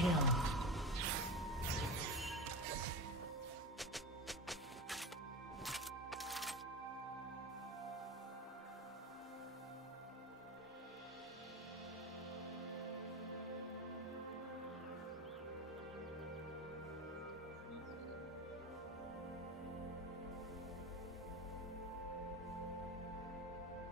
kill.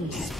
Killing spree.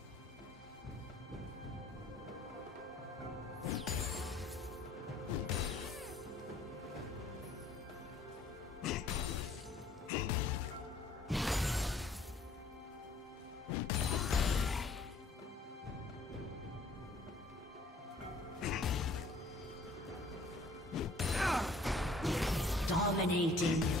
Dominating.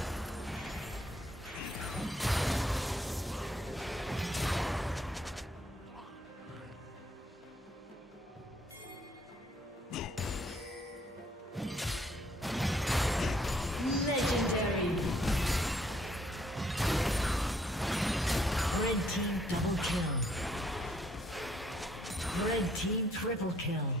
Triple kill.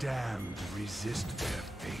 Damned resist their fate.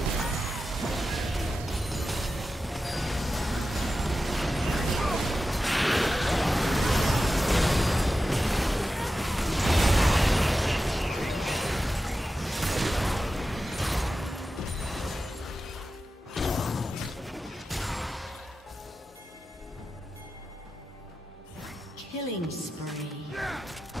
Killing spree.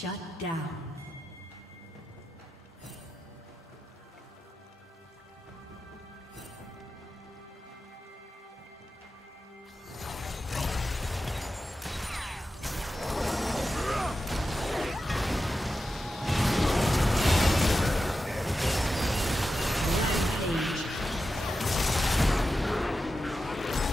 Shut down.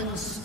Unstoppable.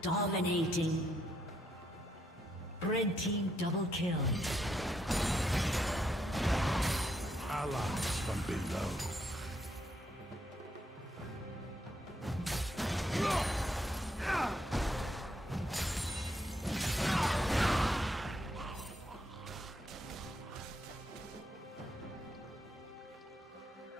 Dominating. Red team double kill. Allies from below.